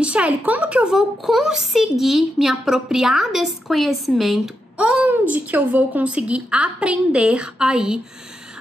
Michelle, como que eu vou conseguir me apropriar desse conhecimento? Onde que eu vou conseguir aprender aí uh,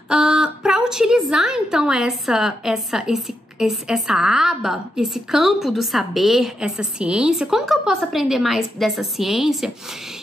ah, para utilizar então essa, essa, esse esse, essa aba, esse campo do saber, essa ciência, como que eu posso aprender mais dessa ciência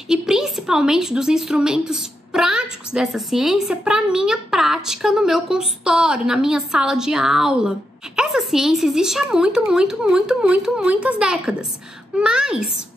e principalmente dos instrumentos práticos dessa ciência para minha prática no meu consultório, na minha sala de aula. Essa ciência existe há muito, muito, muito, muito, muitas décadas, mas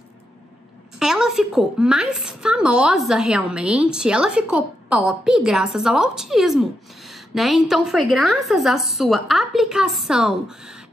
ela ficou mais famosa realmente, ela ficou pop graças ao autismo né? Então foi graças à sua aplicação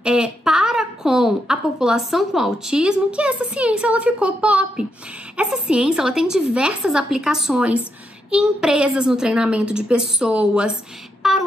é, para com a população com autismo que essa ciência ela ficou pop. Essa ciência ela tem diversas aplicações em empresas no treinamento de pessoas,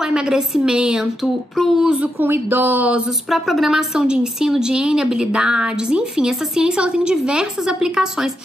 emagrecimento, para o uso com idosos, para a programação de ensino de N habilidades, enfim, essa ciência ela tem diversas aplicações.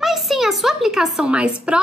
Mas sim, a sua aplicação mais, pro,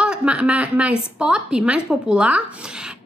mais pop, mais popular,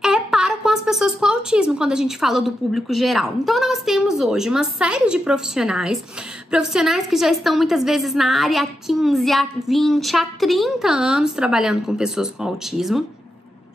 é para com as pessoas com autismo, quando a gente fala do público geral. Então, nós temos hoje uma série de profissionais, profissionais que já estão muitas vezes na área há 15, há 20, há 30 anos trabalhando com pessoas com autismo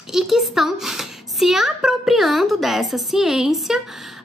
e que estão se apropriando dessa ciência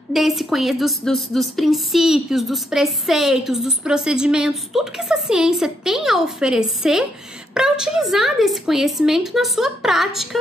desse dos, dos, dos, princípios, dos preceitos, dos procedimentos, tudo que essa ciência tem a oferecer para utilizar desse conhecimento na sua prática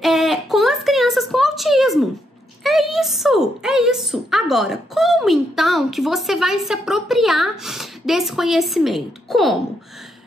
é, com as crianças com autismo. É isso, é isso. Agora, como então que você vai se apropriar desse conhecimento? Como?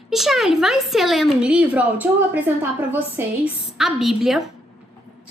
Michelle, vai ser lendo um livro, ó, deixa eu apresentar para vocês a Bíblia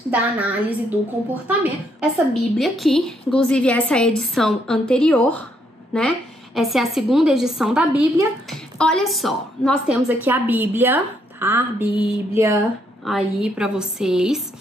da análise do comportamento. Essa Bíblia aqui, inclusive essa é a edição anterior, né? Essa é a segunda edição da Bíblia. Olha só, nós temos aqui a Bíblia, tá? Bíblia, aí para vocês.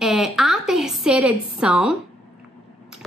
É a terceira edição,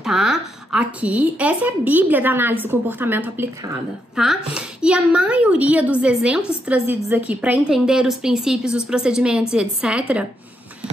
tá? Aqui, essa é a Bíblia da análise do comportamento aplicada, tá? E a maioria dos exemplos trazidos aqui para entender os princípios, os procedimentos etc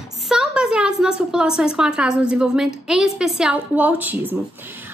são baseados nas populações com atraso no desenvolvimento, em especial o autismo.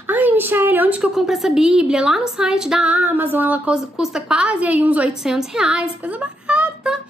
Ai, Michelle, onde que eu compro essa Bíblia? Lá no site da Amazon, ela custa quase aí uns 800 reais, coisa barata.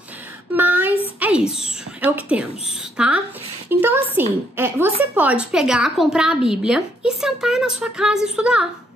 Mas é isso, é o que temos, tá? Então, assim, é, você pode pegar, comprar a Bíblia e sentar aí na sua casa e estudar.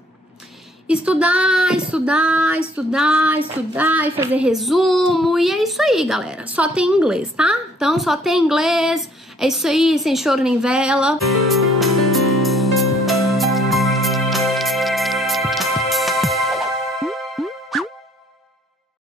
Estudar, estudar, estudar, estudar e fazer resumo. E é isso aí, galera. Só tem inglês, tá? Então, só tem inglês. É isso aí, sem choro nem vela.